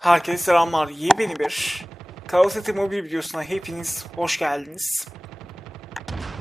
Herkese selamlar. Yepyeni bir Duty Mobile videosuna hepiniz hoş geldiniz.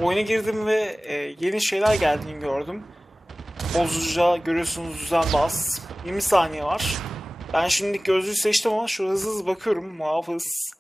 Oyuna girdim ve e, yeni şeyler geldiğini gördüm. Bozucuca görüyorsunuz düzenbaz. 20 saniye var. Ben şimdi gözlüğü seçtim ama şu hızlı hızlı bakıyorum. Muhafız,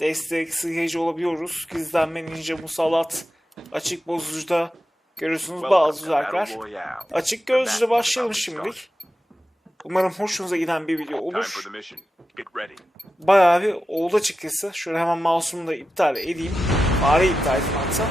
destek, sıkıcı olabiliyoruz. Gizlenme, ninja, musallat, açık bozucuda görüyorsunuz bazı özellikler. Açık gözlüğe başlayalım şimdilik. Umarım hoşunuza giden bir video olur. Bayağı bir oldu açıkçası. Şöyle hemen mouse'umu da iptal edeyim. Fare iptal hatta.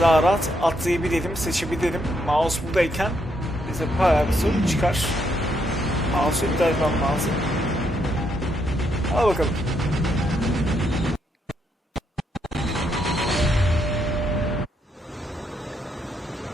Daha rahat atlayabilelim, seçebilelim. Mouse buradayken bize bayağı bir sorun çıkar. Mouse'u iptal etmem lazım. Al bakalım.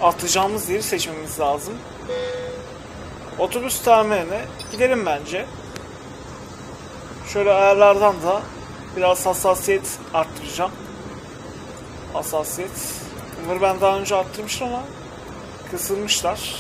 Atlayacağımız yeri seçmemiz lazım. Otobüs terminaline gidelim bence. Şöyle ayarlardan da biraz hassasiyet arttıracağım. Hassasiyet. Bunları ben daha önce arttırmıştım ama kısılmışlar.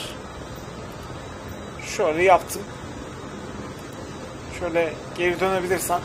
Şöyle yaptım. Şöyle geri dönebilirsen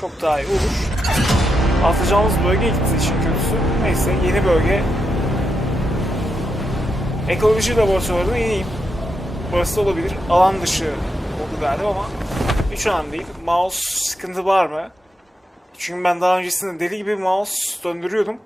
çok daha iyi olur. Atacağımız bölge gitti işin kötüsü. Neyse yeni bölge. Ekoloji laboratuvarına ineyim. Burası olabilir. Alan dışı oldu galiba ama hiç önemli değil. Mouse sıkıntı var mı? Çünkü ben daha öncesinde deli gibi mouse döndürüyordum.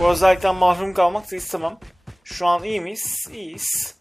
Bu özellikten mahrum kalmak da istemem. Şu an iyi miyiz? İyiyiz.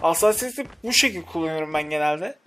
Hassasiyeti bu şekilde kullanıyorum ben genelde.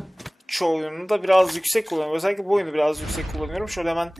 Çoğu oyunu da biraz yüksek kullanıyorum. Özellikle bu oyunu biraz yüksek kullanıyorum. Şöyle hemen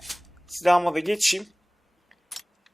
silahıma da geçeyim.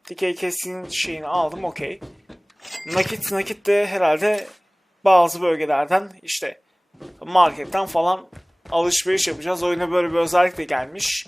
Dikey kesin şeyini aldım okey. Nakit nakit de herhalde bazı bölgelerden işte marketten falan alışveriş yapacağız. Oyuna böyle bir özellik de gelmiş.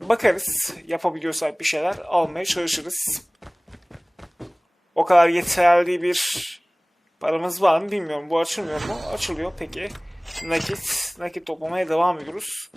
Bakarız. Yapabiliyorsak bir şeyler almaya çalışırız. O kadar yeterli bir paramız var mı bilmiyorum. Bu açılmıyor mu? Açılıyor peki. Nakit. Nakit toplamaya devam ediyoruz.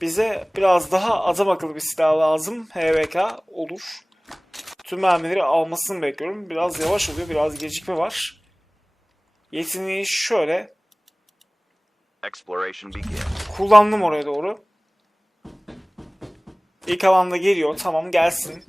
Bize biraz daha adam akıllı bir silah lazım. HVK olur. Tüm mermileri almasını bekliyorum. Biraz yavaş oluyor. Biraz gecikme var. Yeteneği şöyle. Kullandım oraya doğru. İlk alanda geliyor. Tamam gelsin.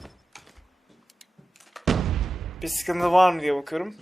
Bir sıkıntı var mı diye bakıyorum.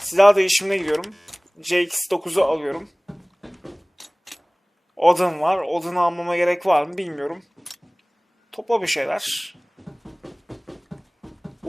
Silah değişimine gidiyorum. CX-9'u alıyorum. Odin var. Odin'i almama gerek var mı bilmiyorum. Topla bir şeyler.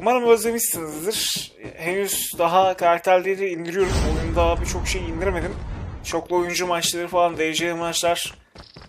Umarım özlemişsinizdir. Henüz daha karakterleri indiriyorum. Oyunda birçok şey indirmedim. Çoklu oyuncu maçları falan, dereceli maçlar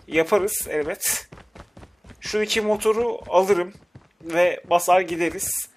yaparız elbet. Şu iki motoru alırım ve basar gideriz.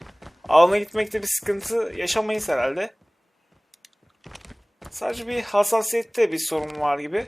Alana gitmekte bir sıkıntı yaşamayız herhalde. Sadece bir hassasiyette bir sorun var gibi.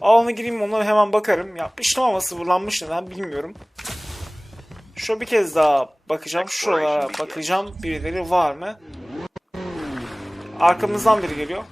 Alana gireyim ona hemen bakarım. Yapmıştım ama sıfırlanmış neden bilmiyorum. Şu bir kez daha bakacağım. Şuralara bakacağım. Birileri var mı? Arkamızdan biri geliyor.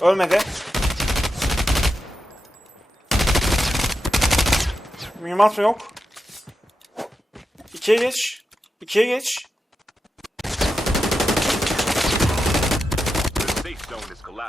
Ölmedi. Mühimmat mı yok? İkiye geç. İkiye geç.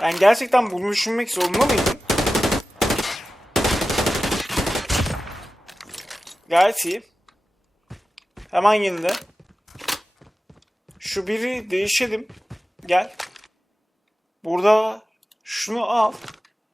Ben gerçekten bunu düşünmek zorunda mıydım? Gayet iyi. Hemen yenile. Şu biri değişelim. Gel. Burada şunu al.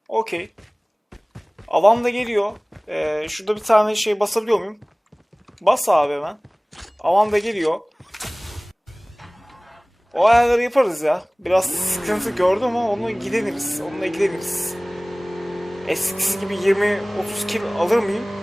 Okey. Alan da geliyor. Ee, şurada bir tane şey basabiliyor muyum? Bas abi hemen. Alan da geliyor. O ayarları yaparız ya. Biraz sıkıntı gördüm ama onu gideniriz. Onunla ilgileniriz. Eskisi gibi 20-30 kill alır mıyım?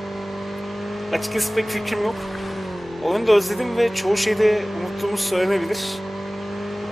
Açıkçası pek fikrim yok. Oyunu da özledim ve çoğu şeyde unuttuğumuz söylenebilir.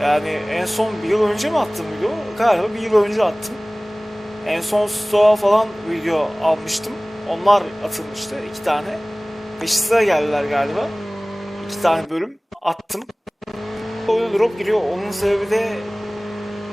Yani en son bir yıl önce mi attım video? Galiba bir yıl önce attım. En son Stoa falan video almıştım. Onlar atılmıştı. iki tane. Peşi sıra geldiler galiba. İki tane bölüm attım. Oyuna drop giriyor. Onun sebebi de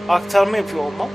aktarma yapıyor olmam.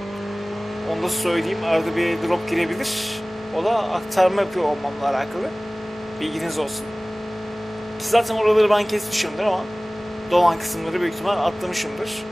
Onu da söyleyeyim. Arada bir drop girebilir. O da aktarma yapıyor olmamla alakalı. Bilginiz olsun. Zaten oraları ben kesmişimdir ama dolan kısımları büyük ihtimal atlamışımdır.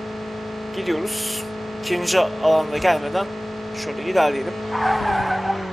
Gidiyoruz. İkinci alanda gelmeden şöyle ilerleyelim.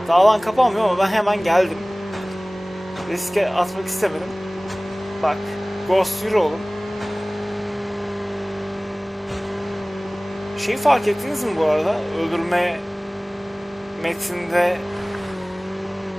Daha alan kapanmıyor ama ben hemen geldim. Riske atmak istemedim. Bak, Ghost yürü oğlum. Şeyi fark ettiniz mi bu arada? Öldürme metninde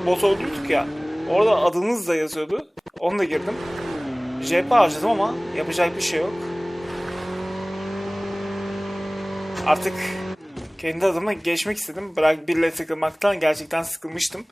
bot öldürdük ya. Orada adınız da yazıyordu. Onu da girdim. JP harcadım ama yapacak bir şey yok. Artık kendi adıma geçmek istedim. Bırak birle takılmaktan gerçekten sıkılmıştım.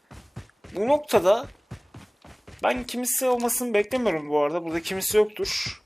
Bu noktada ben kimisi olmasını beklemiyorum bu arada. Burada kimisi yoktur.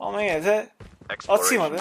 Ama yine de Atayım hadi.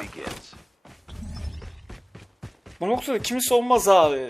bu noktada kimisi olmaz abi.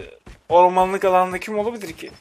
Ormanlık alanda kim olabilir ki?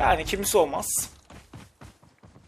Yani kimisi olmaz.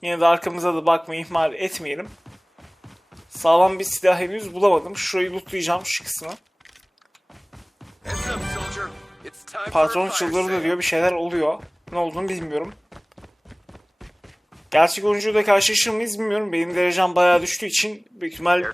Yine de arkamıza da bakmayı ihmal etmeyelim. Sağlam bir silah henüz bulamadım. Şurayı lootlayacağım şu kısmı. Patron çıldırdı diyor bir şeyler oluyor. Ne olduğunu bilmiyorum. Gerçek oyuncuyla karşılaşır mıyız bilmiyorum. Benim derecem bayağı düştüğü için büyük ihtimal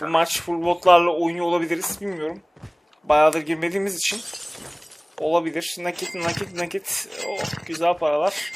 bu maç full botlarla oynuyor olabiliriz bilmiyorum. Bayağıdır girmediğimiz için olabilir. Nakit nakit nakit. Oh güzel paralar.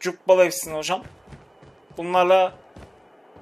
Cubbala hepsini hocam. Bunlarla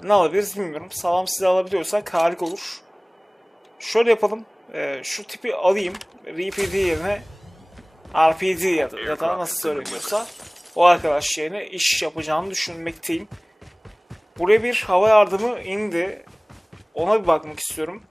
ne alabiliriz bilmiyorum. Sağlam silah alabiliyorsak harika olur. Şöyle yapalım. Ee, şu tipi alayım. RPD yerine RPD ya da, ya da nasıl söyleniyorsa o arkadaş yerine iş yapacağını düşünmekteyim. Buraya bir hava yardımı indi. Ona bir bakmak istiyorum.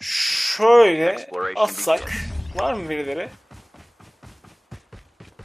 Şöyle atsak. Var mı birileri?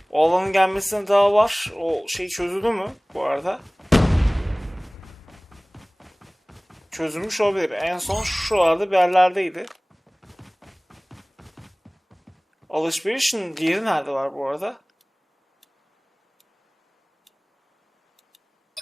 O alanın gelmesine daha var. O şey çözüldü mü bu arada? Çözülmüş olabilir. En son şuralarda bir yerlerdeydi. Alışverişin diğeri nerede var bu arada?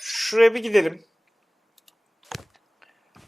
Şuraya bir gidelim.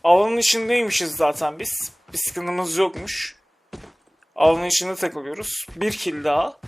Alanın içindeymişiz zaten biz. Bir sıkıntımız yokmuş. İçinde takılıyoruz. Bir kill daha.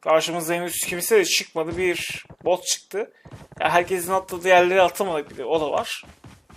Karşımızda henüz kimse de çıkmadı. Bir bot çıktı. Ya herkesin atladığı yerleri atamadık bir de. O da var.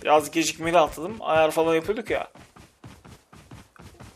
Biraz gecikmeli atladım. Ayar falan yapıyorduk ya.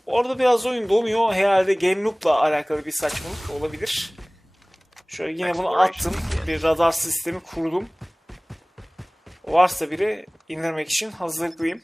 Orada biraz oyun donuyor. Herhalde game loop'la alakalı bir saçmalık olabilir. Şöyle yine bunu attım. Bir radar sistemi kurdum. Varsa biri indirmek için hazırlıklıyım.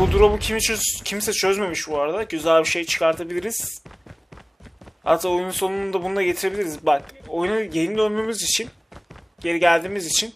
Bu drop'u kimi çöz- kimse çözmemiş bu arada. Güzel bir şey çıkartabiliriz. Hatta oyunun sonunu da bununla getirebiliriz. Bak oyuna yeni dönmemiz için geri geldiğimiz için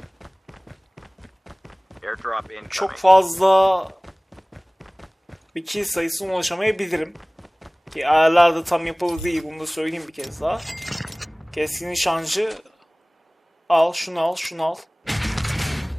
çok fazla bir kill sayısına ulaşamayabilirim. Ki ayarlar da tam yapılı değil. Bunu da söyleyeyim bir kez daha. Keskin nişancı al, şunu al, şunu al.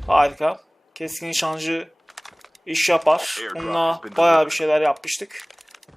Harika. Keskin nişancı iş yapar. Bununla bayağı bir şeyler yapmıştık.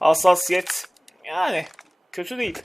Hassasiyet yani kötü değil.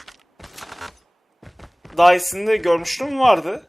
Daha iyisini de görmüştüm vardı.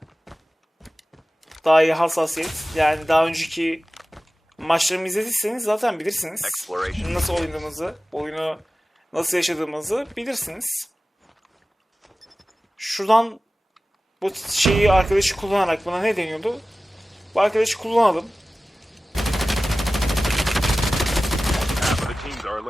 Daha iyi hassasiyet. Yani daha önceki maçlarımı izlediyseniz zaten bilirsiniz. Nasıl oynadığımızı, oyunu nasıl yaşadığımızı bilirsiniz. Şuradan bu şeyi arkadaşı kullanarak buna ne deniyordu? Bu arkadaşı kullanalım.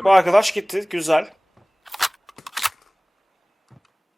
Bu arkadaş gitti. Güzel.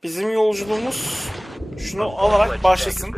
Bizim yolculuğumuz şunu alarak başlasın.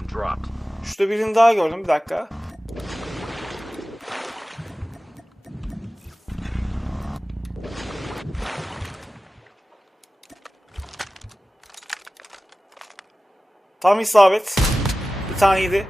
Şurada birini daha gördüm. Bir dakika. Tam isabet. Bir taneydi.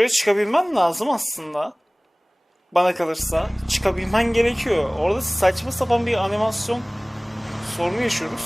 Şuraya çıkabilmen lazım aslında. Bana kalırsa. Çıkabilmen gerekiyor. Orada saçma sapan bir animasyon sorunu yaşıyoruz.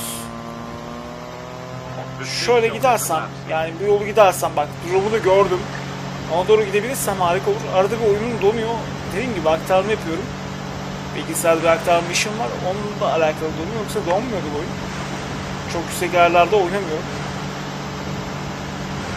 Şöyle gidersen, yani bu yolu gidersen bak da gördüm. Ona doğru gidebilirsem harika olur. Arada bir oyunum donuyor. Dediğim gibi aktarma yapıyorum. Bilgisayarda bir aktarma işim var. Onunla alakalı donuyor. Yoksa donmuyordu bu oyun. Çok yüksek ayarlarda oynamıyorum.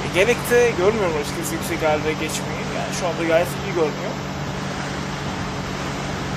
E, gerek de görmüyorum açıkçası yüksek ayarlara geçmeyi. Yani şu anda gayet iyi görünüyor.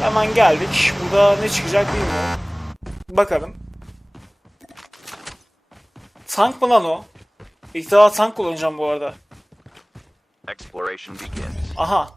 Hemen geldik. Burada ne çıkacak bilmiyorum. Bakalım. Tank mı lan o? İlk defa tank kullanacağım bu arada. Exploration begins. Aha.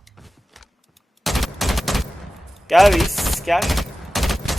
Gel reis. Gel.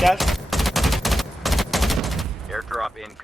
Gel.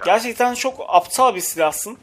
Gerçekten çok aptal bir silahsın.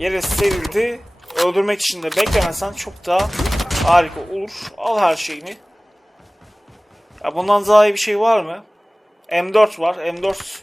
Yere serildi. Öldürmek için de beklemesen çok daha harika olur. Al her şeyini. Ya bundan daha iyi bir şey var mı? M4 var. M4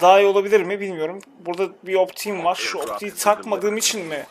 daha iyi olabilir mi bilmiyorum. Burada bir optiğim var. Şu optiği takmadığım için mi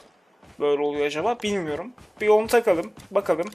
böyle oluyor acaba bilmiyorum. Bir onu takalım. Bakalım.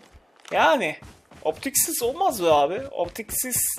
Yani optiksiz olmaz be abi. Optiksiz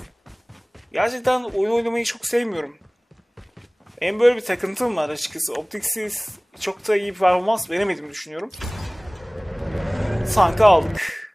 gerçekten oyun oynamayı çok sevmiyorum. Benim böyle bir takıntım var açıkçası. Optiksiz çok da iyi performans veremedim düşünüyorum. Tankı aldık.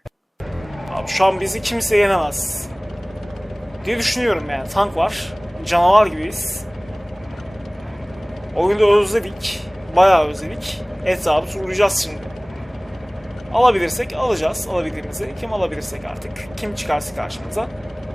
Abi şu an bizi kimse yenemez. Diye düşünüyorum yani. Tank var. Canavar gibiyiz. Oyunda özledik. Bayağı özledik. Etrafı turlayacağız şimdi. Alabilirsek alacağız alabildiğimizi. Kim alabilirsek artık. Kim çıkarsa karşımıza.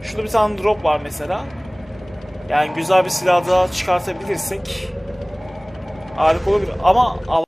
Şurada bir tane drop var mesela. Yani güzel bir silah daha çıkartabilirsek harika olabilir. Ama av-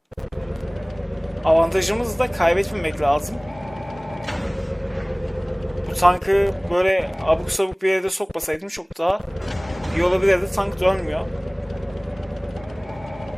avantajımızı da kaybetmemek lazım. Bu tankı böyle abuk sabuk bir yere sokmasaydım çok daha iyi olabilirdi. Tank dönmüyor.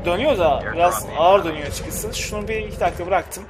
Dönüyor da biraz ağır dönüyor açıkçası. Şunu bir iki dakika bıraktım.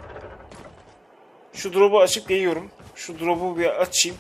Şu drop'u açıp geliyorum. Şu drop'u bir açayım.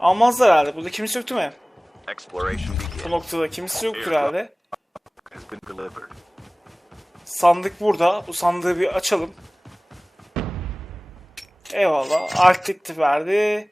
Almazlar herhalde. Burada kimse yoktu mu? Bu noktada kimse yoktur herhalde. Sandık burada. Bu sandığı bir açalım. Eyvallah. Arctic verdi.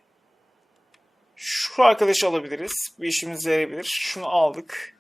Şu arkadaşı alabiliriz. Bir işimize yarayabilir. Şunu aldık.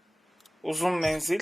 Uzun menzil.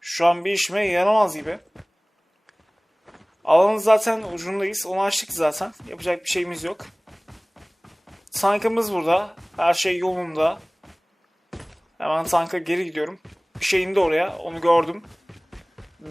Şu an bir işime yaramaz gibi. Alanın zaten ucundayız. Onu açtık zaten. Yapacak bir şeyimiz yok. Tankımız burada. Her şey yolunda. Hemen tanka geri gidiyorum. Bir şey indi oraya. Onu gördüm.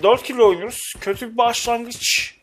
4 kilo oynuyoruz. Kötü bir başlangıç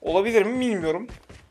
olabilir mi bilmiyorum.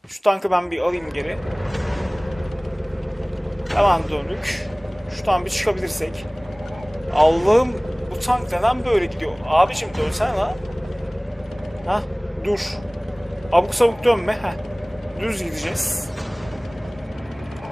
Şu tankı ben bir alayım geri. Hemen döndük. Şuradan bir çıkabilirsek. Allah'ım bu tank neden böyle gidiyor? Abicim dönsene lan. Hah dur. Abuk sabuk dönme. Heh. Düz gideceğiz.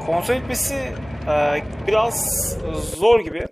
Kontrol etmesi e, biraz zor gibi.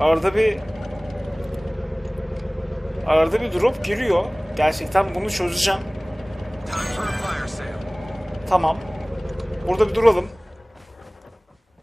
Arada bir arada bir drop giriyor. Gerçekten bunu çözeceğim. Tamam. Burada bir duralım.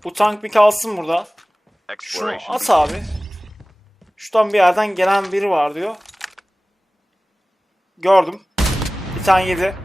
Bu tank bir kalsın burada. Şunu at abi. Şuradan bir yerden gelen biri var diyor. Gördüm. Bir tane yedi.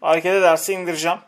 Hareket ederse indireceğim.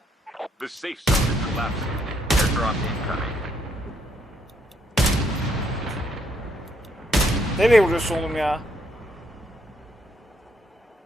Nereye vuruyorsun oğlum ya?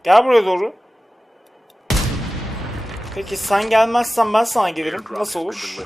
Gel buraya doğru. Peki sen gelmezsen ben sana gelirim. Nasıl olur?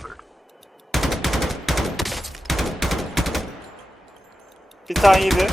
Bir tane yedi.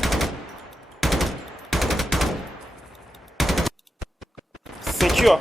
Sekiyor.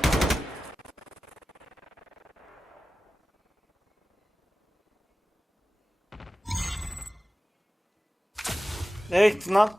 Nereye gittin lan?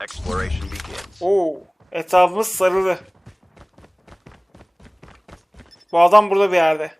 Exploration begins. Oo, etrafımız sarılı. Bu adam burada bir yerde.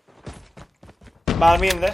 Mermiyim de.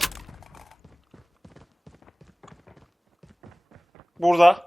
Burada.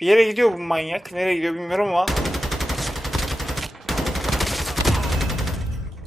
Bir yere gidiyor bu manyak. Nereye gidiyor bilmiyorum ama.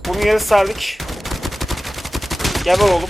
Bunu yere serdik. Geber oğlum.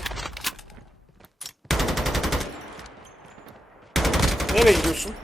Nereye gidiyorsun?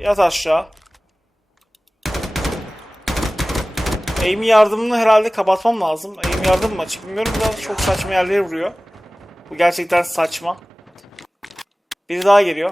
Yat aşağı. Aim yardımını herhalde kapatmam lazım. Aim yardım mı açık bilmiyorum da çok saçma yerlere vuruyor. Bu gerçekten saçma. Biri daha geliyor.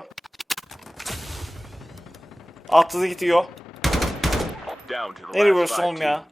Atladı gidiyor. Nereye five oğlum ya?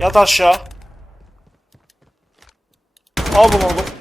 Yat aşağı. Al bunu oğlum.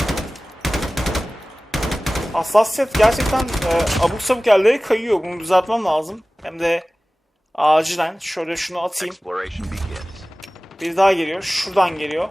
Hassasiyet gerçekten e, abuk sabuk yerlere kayıyor. Bunu düzeltmem lazım. Hem de acilen. Şöyle şunu atayım. Bir daha geliyor. Şuradan geliyor.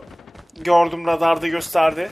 Gördüm radarda gösterdi.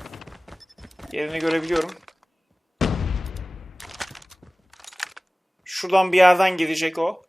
Yerini görebiliyorum. Şuradan bir yerden gelecek o.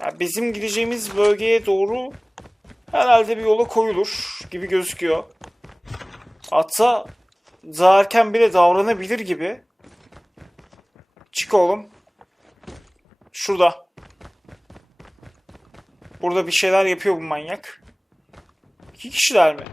Ya bizim gideceğimiz bölgeye doğru herhalde bir yola koyulur gibi gözüküyor. Hatta daha erken bile davranabilir gibi. Çık oğlum. Şurada. Burada bir şeyler yapıyor bu manyak. İki kişiler mi?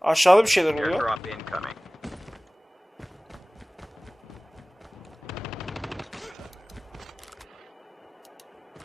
Aşağıda bir şeyler oluyor.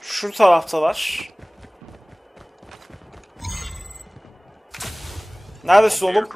Şu taraftalar. Neredesin oğlum?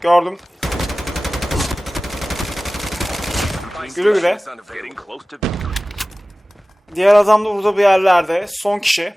Gördüm. Güle güle. Diğer adam da burada bir yerlerde. Son kişi.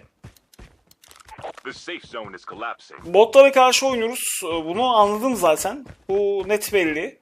Botlara karşı oynuyoruz. Bunu anladım zaten. Bu net belli.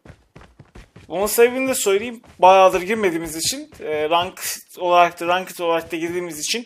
Bunun sebebini de söyleyeyim. Bayağıdır girmediğimiz için. e, Rank olarak da ranked olarak da girdiğimiz için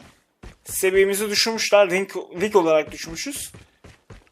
seviyemizi düşürmüşler. Lig, lig olarak düşmüşüz.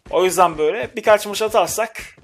O yüzden böyle birkaç maç atarsak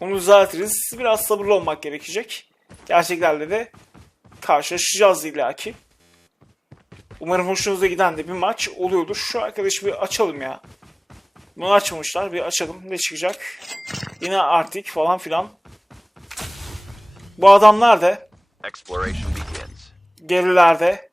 onu düzeltiriz. Biraz sabırlı olmak gerekecek. Gerçeklerle de karşılaşacağız illaki. Umarım hoşunuza giden de bir maç oluyordur. Şu arkadaşı bir açalım ya. Bunu açmamışlar. Bir açalım. Ne çıkacak? Yine Arctic falan filan. Bu adamlar da gerilerde.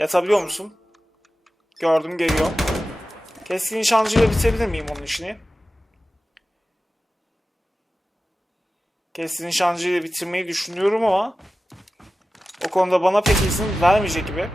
Yatabiliyor musun? Gördüm geliyor. Keskin nişancıyla bitebilir miyim onun işini? Keskin nişancıyla bitirmeyi düşünüyorum ama o konuda bana pek izin vermeyecek gibi.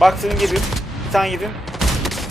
Baktığın gibi bir tane yedin.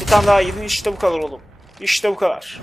Bir tane daha yedin. İşte bu kadar oğlum. İşte bu kadar.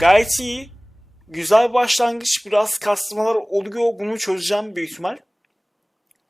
Gayet iyi. Güzel başlangıç. Biraz kastırmalar oluyor. Bunu çözeceğim büyük ihtimal.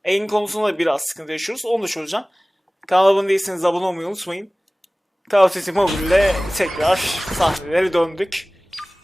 Aim konusunda biraz sıkıntı yaşıyoruz. Onu da çözeceğim. Kanala abone değilseniz abone olmayı unutmayın. Duty Mobile'de tekrar sahnelere döndük.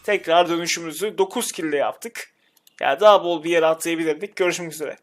Tekrar dönüşümüzü 9 kill ile yaptık. Yani daha bol bir yere atlayabilirdik. Görüşmek üzere.